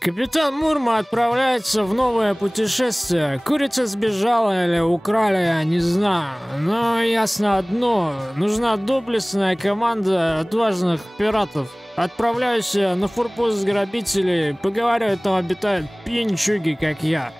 Капитан Мурма отправляется в новое путешествие. Курица сбежала или украли, я не знаю. Но ясно одно. Нужна доблестная команда отважных пиратов. Отправляюсь я на форпост грабителей. Поговариваю, там обитают пьянчуги, как я.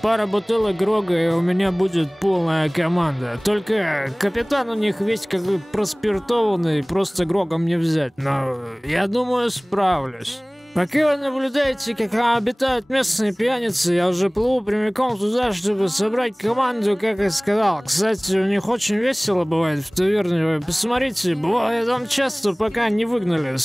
Пара бутылок Грога, и у меня будет полная команда. Только капитан у них весь как бы проспиртованный, просто Грогом не взять. Но я думаю, справлюсь. Пока вы наблюдаете, как обитают местные пьяницы, я уже плыву прямиком туда, чтобы собрать команду, как и сказал. Кстати, у них очень весело бывает в таверне. Вы посмотрите, бывает там часто, пока не выгнали с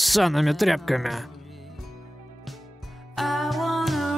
санными тряпками. I wanna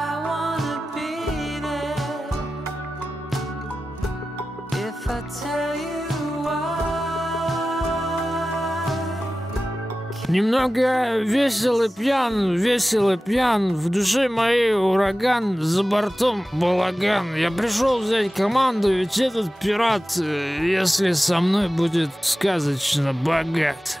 Немного весел и пьян, весел и пьян, в душе моей ураган, за бортом балаган. Я пришел взять команду, ведь этот пират, э, если со мной будет сказочно богат.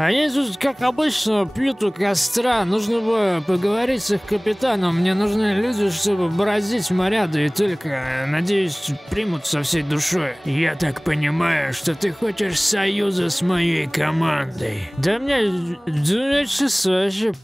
Они тут, как обычно, пьют у костра. Нужно бы поговорить с их капитаном. Мне нужны люди, чтобы бороздить моря, да и только. Надеюсь, примут со всей душой. Я так понимаю, что ты хочешь союза с моей командой. Да мне, да мне чисто вообще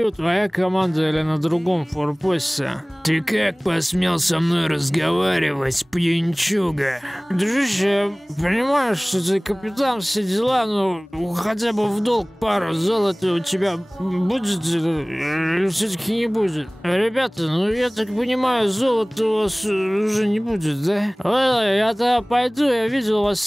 похуй, твоя команда или на другом форпосте. Ты как посмел со мной разговаривать, пьянчуга? Дружище, я понимаю, что ты капитан, все дела, но хотя бы в долг пару золота у тебя будет или все-таки не будет? Ребята, ну я так понимаю, золота у вас уже не будет, да? Ладно, я тогда пойду, я видел у вас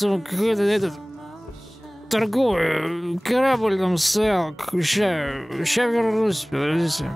какой-то этот торговый корабль там стоял. Ща, ща вернусь, подождите.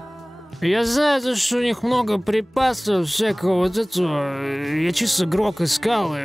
Я знаю, то, что у них много припасов, всякого вот этого. Я чисто грок искал и...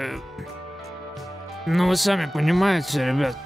Ну, вы сами понимаете, ребят.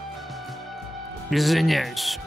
Извиняюсь.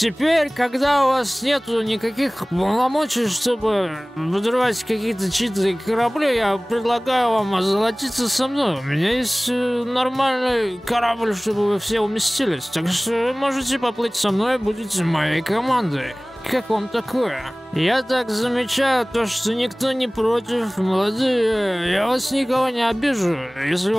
Теперь, когда у вас нету никаких полномочий, чтобы подрывать какие-то чьи-то корабли, я предлагаю вам озолотиться со мной. У меня есть э, нормальный корабль, чтобы вы все уместились. Так что вы можете поплыть со мной, будете моей командой. Как вам такое? Я так замечаю то, что никто не против, молодые. Я вас никого не обижу, если у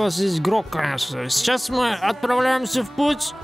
вас есть грок, конечно. Сейчас мы отправляемся в путь.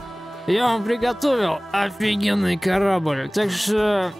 Я вам приготовил офигенный корабль. Так что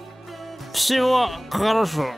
всего хорошего.